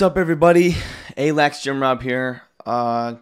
What's up, everybody? Alax Jim Rob here. Uh,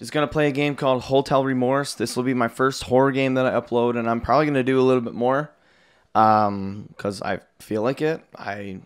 just gonna play a game called Hotel Remorse. This will be my first horror game that I upload, and I'm probably gonna do a little bit more, um, because I feel like it. I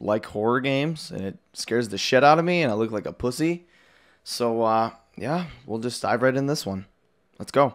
like horror games, and it scares the shit out of me, and I look like a pussy. So, uh, yeah, we'll just dive right in this one. Let's go.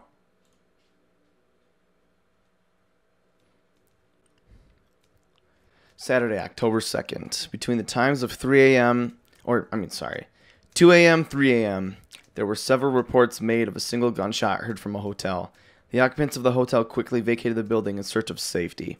Saturday, October 2nd, between the times of 3 a.m., or, I mean, sorry, 2 a.m., 3 a.m., there were several reports made of a single gunshot heard from a hotel. The occupants of the hotel quickly vacated the building in search of safety.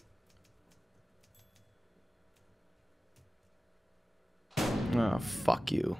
Oh, fuck you.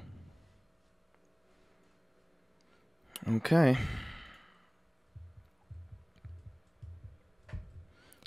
Okay.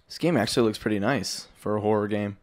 This game actually looks pretty nice for a horror game.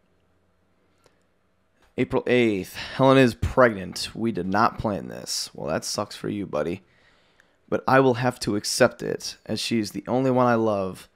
April 8th. Helen is pregnant. We did not plan this. Well, that sucks for you, buddy. But I will have to accept it, as she is the only one I love.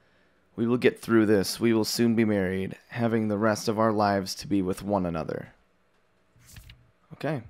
We will get through this. We will soon be married, having the rest of our lives to be with one another. Okay.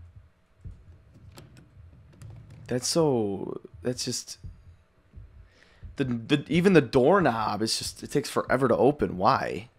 That's so. That's just. The, the even the doorknob is just it takes forever to open. Why?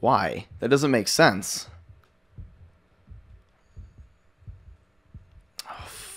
Why? That doesn't make sense.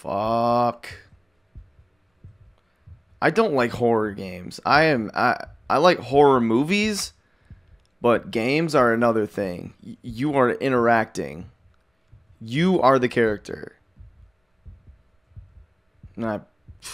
Fuck. I don't like horror games. I am I I like horror movies, but games are another thing. Y- you are interacting. You are the character. Not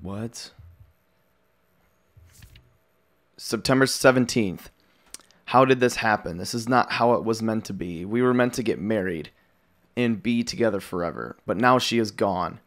What? September 17th. How did this happen? This is not how it was meant to be. We were meant to get married and be together forever. But now she is gone.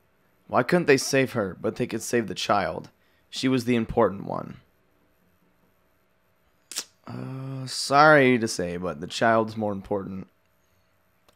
Why couldn't they save her, but they could save the child? She was the important one. Uh, sorry to say, but the child's more important.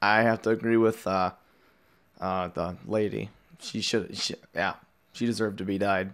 I have to agree with uh, uh, the lady. She should, she, yeah, she deserved to be died.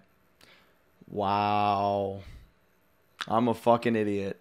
Wow. I'm a fucking idiot.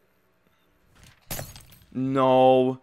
No.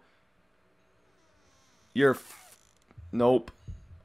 You're. F- nope.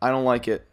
I don't like it.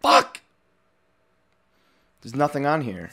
Fuck! There's nothing on here.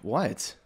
What?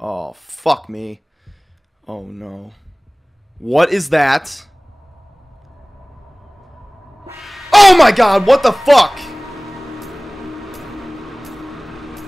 Oh, fuck me. Oh no. What is that? Oh my god, what the fuck?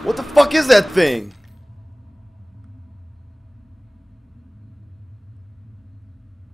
What the fuck is that thing?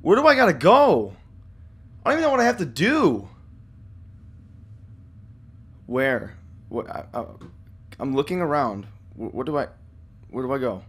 Where do I gotta go? I don't even know what I have to do. Where? What? I, I'm looking around. Where, where do I? Where do I go?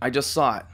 I just saw it.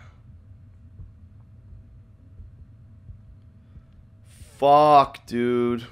Fuck, dude.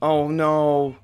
Oh no.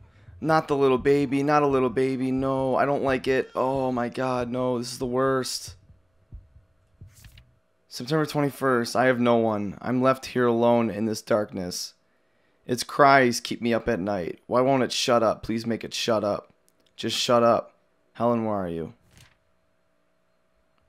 Not the little baby. Not a little baby. No, I don't like it. Oh my god, no. This is the worst. September 21st. I have no one. I'm left here alone in this darkness. Its cries keep me up at night. Why won't it shut up? Please make it shut up. Just shut up. Helen, where are you?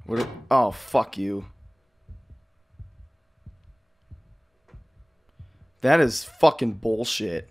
Do- oh, fuck you. That is fucking bullshit.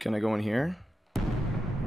Can I go in here?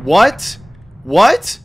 What? What?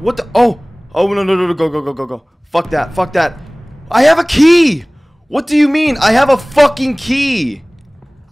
What the? Oh! Oh, no, no, no, no, go, go, go, go, go. Fuck that, fuck that. I have a key! What do you mean? I have a fucking key!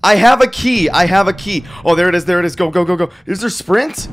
I have a key, I have a key. Oh, there it is, there it is. Go, go, go, go. Is there sprint?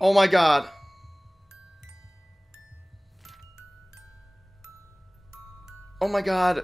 Oh my god. Oh my god.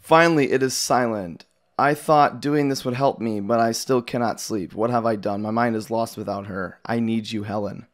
Finally, it is silent. I thought doing this would help me, but I still cannot sleep. What have I done? My mind is lost without her. I need you, Helen.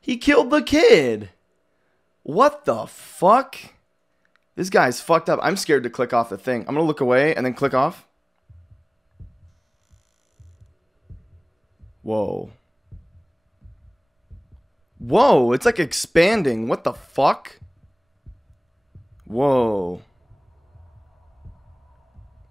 He killed the kid. What the fuck? This guy's fucked up. I'm scared to click off the thing. I'm gonna look away and then click off. Whoa. Whoa, it's like expanding. What the fuck? Whoa.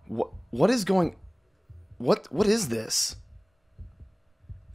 What what is going What what is this?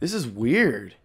This is weird.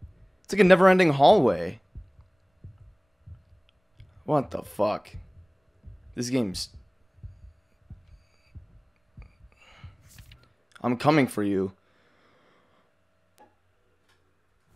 It's like a never-ending hallway. What the fuck? This game's I'm coming for you.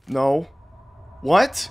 No. What?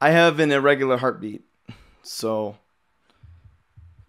I have an irregular heartbeat. So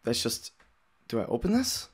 that's just. Do I open this?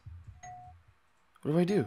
What do I do?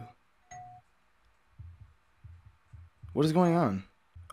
What is going on?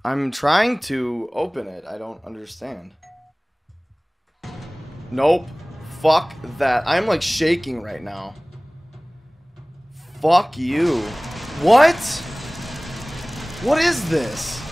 I'm trying to open it. I don't understand. Nope. Fuck that. I'm like shaking right now. Fuck you. What? What is this?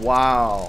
Wow.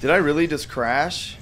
Did I really just crash?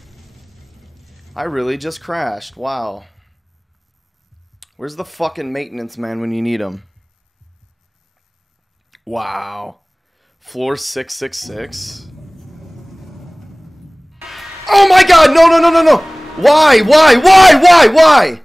I really just crashed. Wow. Where's the fucking maintenance man when you need him? Wow. Floor 666. Oh my god! No, no, no, no, no! Why? Why? Why? Why? Why?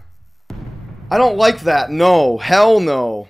I don't like that. No. Hell no.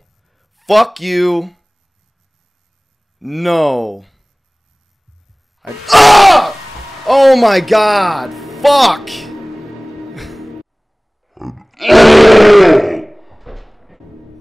Fuck you. No. I ah! Oh my god. Fuck.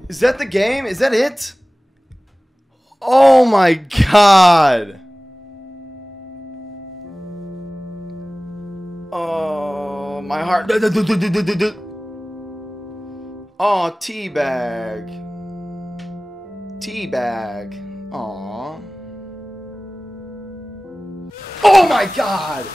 Is that the game? Is that it? Oh my god. Oh, my heart. Oh, teabag. Teabag. Aw. Oh my god!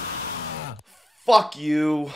Fuck you.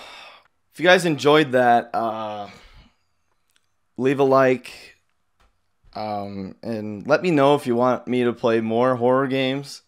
If you guys enjoyed that, uh, leave a like. Um, and let me know if you want me to play more horror games.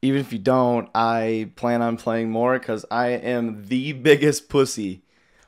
Even if you don't, I plan on playing more because I am the biggest pussy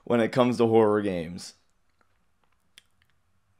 when it comes to horror games.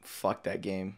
Fuck that game.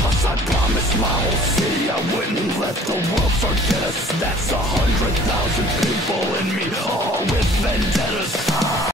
Plus I promised my whole city I wouldn't let the world forget us. That's a hundred thousand people in me All with vendettas